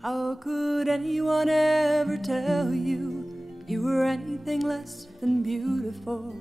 How could anyone ever tell you you were anything less than beautiful?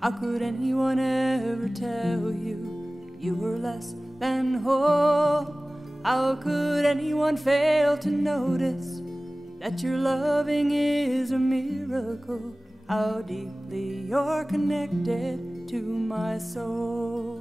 How could anyone ever tell you you were less than whole? How could anyone fail to notice that your loving is a miracle? How deeply you're connected to my soul.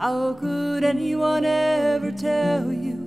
How could anyone ever tell you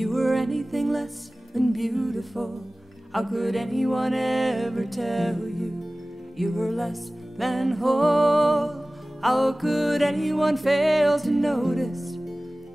you were anything less than beautiful? How could anyone ever tell you you were less than whole? How could anyone fail to notice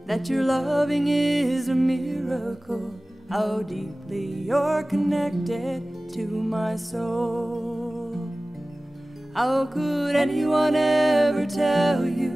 that your loving is a miracle? How deeply you're connected to my soul. How could anyone ever tell you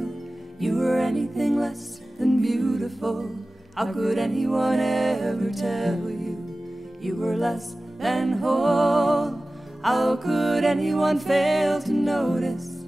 you were anything less than beautiful? How could anyone ever tell you you were less than whole? How could anyone fail to notice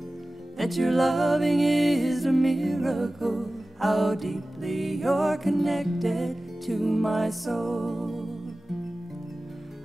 that your loving is a miracle? How deeply you're connected to my soul.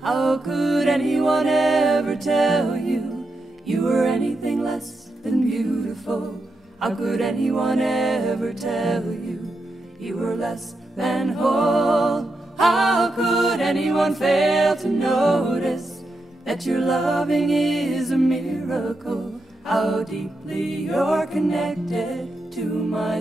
How could anyone ever tell you you were anything less than beautiful? How could anyone ever tell you you were less than whole? How could anyone fail to notice that your loving is a miracle? How deeply you're connected to my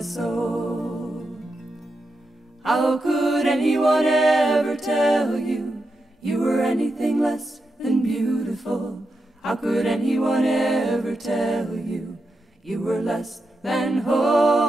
soul. How could anyone ever tell you you were anything less than beautiful? How could anyone ever tell you you were less than whole?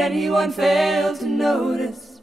Anyone fail to notice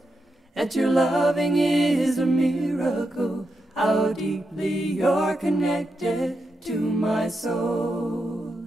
that your loving is a miracle? How deeply you're connected to my soul.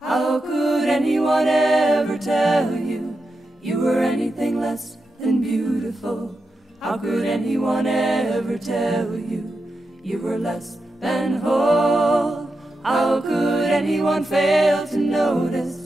How could anyone ever tell you you were anything less than beautiful? How could anyone ever tell you you were less than whole? How could anyone fail to notice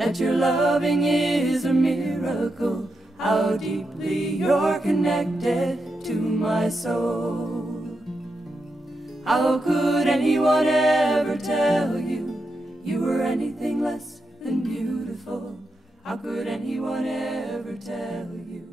that your loving is a miracle? How deeply you're connected to my soul. How could anyone ever tell you you were anything less than beautiful? How could anyone ever tell you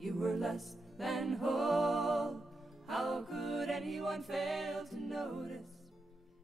you were less than whole? How could anyone fail to notice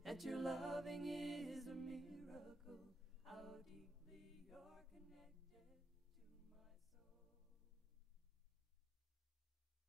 that your loving is a miracle?